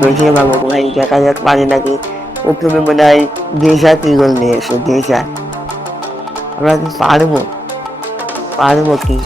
বুঝিয়ে ভাবো ভাই দেখা যাক পারে নাকি প্রথমে মনে হয় দেশা ত্রিগোল নিয়ে এসো, দেশা। আমরা কি পারব? পারব কি?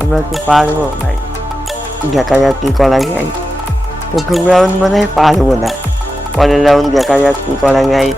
আমরা কি পারব? ভাই, দেখা যাক কি করা যায়। প্রথম রাউন্ড মনে হয় পারব না। পরের রাউন্ড দেখা যাক কি করা যায়।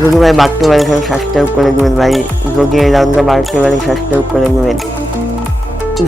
যদি ভাই মারতে পারে তাহলে সাবস্ক্রাইব করে দেবেন ভাই। যদি এই রাউন্ডটা মারতে পারে সাবস্ক্রাইব করে দেবেন।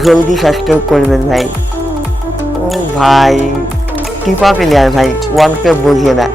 জলদি সাবস্ক্রাইব করবেন ভাই। ও ভাই টিপা প্লেয়ার ভাই ওয়ানকে বুঝিয়ে না,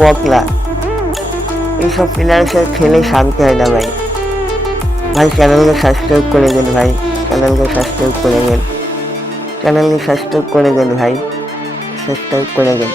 বকলা। এইসব প্লেয়ারের সাথে খেলে শান্তি হয় না ভাই। ভাই চ্যানেলকে সাবস্ক্রাইব করে দেন ভাই চ্যানেলকে সাবস্ক্রাইব করে দেন। চ্যানেলকে সাবস্ক্রাইব করে দেন ভাই সাবস্ক্রাইব করে দেন।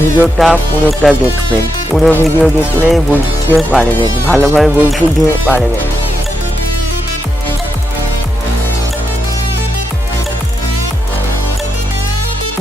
ভিডিওটা পুরোটা দেখবেন, পুরো ভিডিও দেখলে বুঝতে পারবেন, ভালোভাবে বুঝতে পারবেন।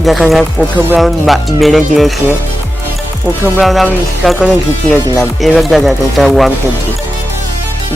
দেখা যাক, প্রথম রাউন্ড মেরে দিয়েছে। প্রথম রাউন্ড আমি ইচ্ছা করে জিতিয়ে দিলাম। এবার দেখা যাক এটা ওয়ান কেজি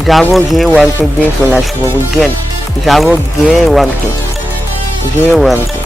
যাব গিয়ে ওয়ান কে দিয়ে চলে আসব, বুঝছেন? যাব গিয়ে ওয়ান কে গিয়ে ওয়ান কে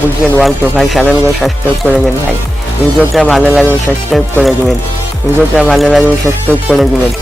বুঝছেন? ওয়ান কে ভাই চ্যানেলকে সাবস্ক্রাইব করে দেবেন, ভাই। ভিডিওটা ভালো লাগলে সাবস্ক্রাইব করে দেবেন। ভিডিওটা ভালো লাগলে সাবস্ক্রাইব করে দেবেন।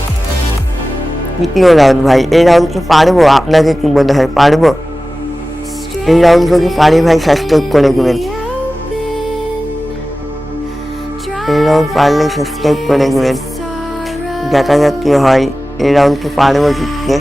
তৃতীয় রাউন্ড ভাই। এই রাউন্ড কি পারব? আপনাকে কি মনে হয়, পারব? এই রাউন্ড যদি পারি ভাই সাবস্ক্রাইব করে দেবেন। এই রাউন্ড পারলে সাবস্ক্রাইব করে দেবেন। দেখা যাক কি হয়। এই রাউন্ড কি পারব জিততে।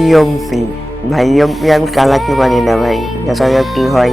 ইয়মপি ভাই ইয়মপি আমি চালাতে পারি না ভাই। দেখা যাক কি হয়।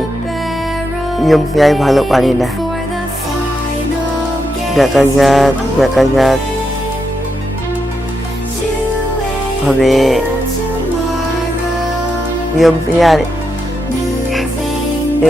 ইয়মপি আমি ভালো পারি না। দেখা যাক দেখা যাক। হবে। ইয়মপি আর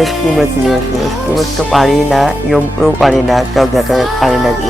এস্টিমেট নিয়েছি এস্টিমেট তো পারি না ইয়মপিও পারি না তাও দেখা যাক পারি নাকি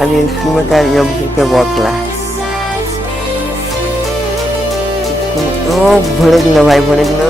আমি এস্টিমেট আর ইয়মপিকে বদলা। ও, ভরে দিল ভাই, ভরে দিল।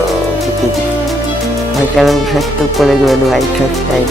ভাই চ্যানেল সাবস্ক্রাইব করে দেবেন ভাই? সাবস্ক্রাইব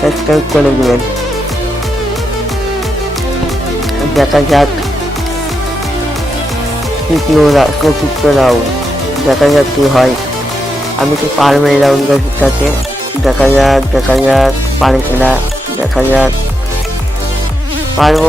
সাবস্ক্রাইব করে দেবেন। দেখা যাক। তৃতীয় চতুর্থ রাউন্ড দেখা যাক কি হয়। আমি তো পারব এই রাউন্ডটা জিতাতে দেখা যাক দেখা যাক, পারে কিনা দেখা যাক। পারব।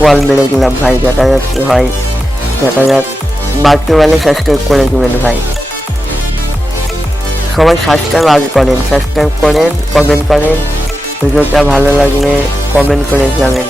ওয়াল মেরে দিলাম ভাই, দেখা যাক কি হয়। দেখা যাক। বাড়তে পারলে সাবস্ক্রাইব করে দেবেন ভাই। সবাই সাবস্ক্রাইব আগে করেন সাবস্ক্রাইব করেন কমেন্ট করেন। ভিডিওটা ভালো লাগলে কমেন্ট করে যাবেন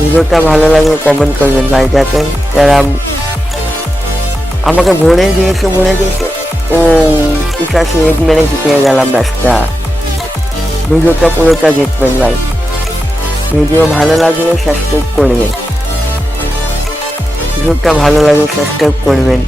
ভিডিওটা ভালো লাগলে কমেন্ট করবেন, ভাই দেখেন যারা আমাকে ভরে দিয়েছে ভরে দিয়েছে। ও পিছাশি এক মেরে জিতে গেলাম ব্যস্তা ভিডিওটা পুরোটা দেখবেন ভাই। ভিডিও ভালো লাগলে সাবস্ক্রাইব করবেন। ভিডিওটা ভালো লাগলে সাবস্ক্রাইব করবেন।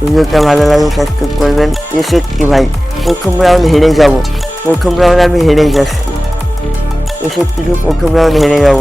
ভিডিওটা ভালো লাগলে সাবস্ক্রাইব করবেন। এসে কি ভাই, প্রথম রাউন্ড হেরে যাব। প্রথম রাউন্ড আমি হেরে যাচ্ছি। এসে কিছু প্রথম রাউন্ড হেরে যাব।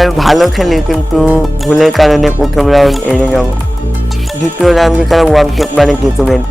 আমি ভালো খেলি, কিন্তু ভুলের কারণে প্রথম রাউন্ড এড়ে যাব। দ্বিতীয় রাউন্ডে তারা ওয়ান কেপ মানে জিতবেন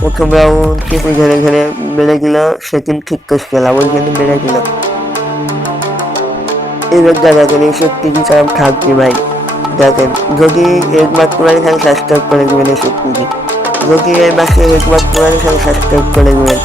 প্রথম রাউন্ড কেপে ঘেরে ঘেরে মেরে দিল সেদিন ঠিক করছিলাম ওইখানে মেরে দিল। এবার দেখেন এইসব টিভি খারাপ থাকবে ভাই। দেখেন, যদি এক একমাত্র মানে খালি সাবস্ক্রাইব করে দেবেন এসব টিভি যদি এই মাসে একমাত্র মানে খালি সাবস্ক্রাইব করে দেবেন।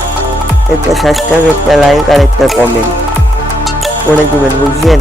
একটা সাবস্ক্রাইব একটা লাইক আর একটা কমেন্ট করে দেবেন বুঝছেন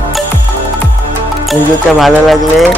ভিডিওটা ভালো লাগলে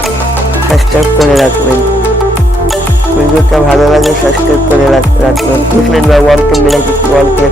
সাবস্ক্রাইব করে রাখবেন। ভিডিওটা ভালো লাগলে সাবস্ক্রাইব করে রাখ- রাখবেন। দেখলেন ভাই ওয়ালকে মেরে দিচ্ছি ওয়ালকে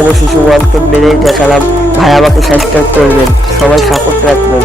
অবশেষে ওয়ালকে মেরেই দেখালাম, ভাই আমাকে সাবস্ক্রাইব করবেন। সবাই সাপোর্ট রাখবেন।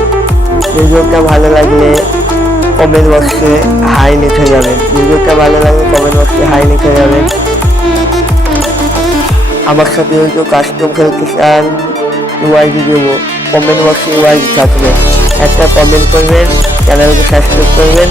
ভিডিওটা ভালো লাগলে কমেন্ট বক্সে হাই লিখে যাবেন। ভিডিওটা ভালো লাগলে কমেন্ট বক্সে হাই লিখে যাবেন। আমার সাথে হয়তো কাস্টম খেলতে চান ওয়াইডি দেবো। কমেন্ট বক্সে ওয়াইজ থাকবে। একটা কমেন্ট করবেন চ্যানেলকে সাবস্ক্রাইব করবেন,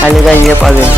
খালি ভাই ইয়ে পাবেন।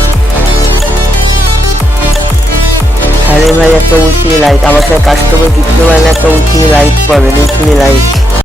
খালি ভাই একটা উইকলি লাইক আমার সাথে কাস্টমার জিততে পারলে একটা উইকলি লাইক পাবেন উইকলি লাইক